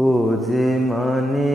ও যে মানে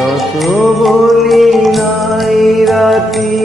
যত বলি নাই রাতি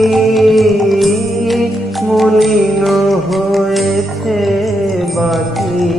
মলিন হয়েছে বাকি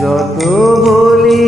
যত বলি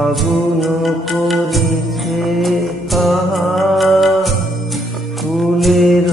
ফাগুন করিছে কাহা? ফুলের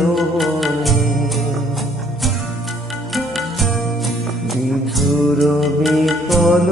বিধুর বিকল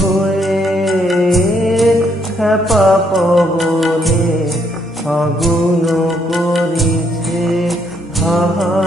হয়ে খেপা পবনে ফাগুন করিছে হাহা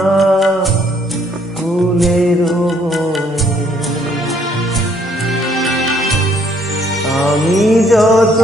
আমি যত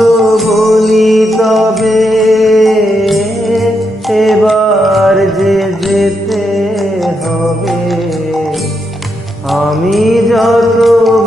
বলি তবে এবার যে যেতে হবে। আমি যত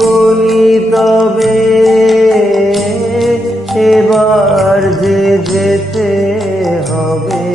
বলি তবে এবার যে যেতে হবে।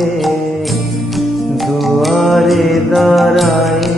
দুয়ারে দাঁড়ায়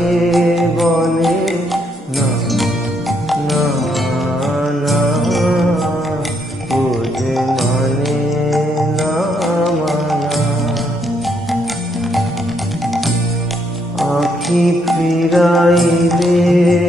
আখি ফিরাইলে বলে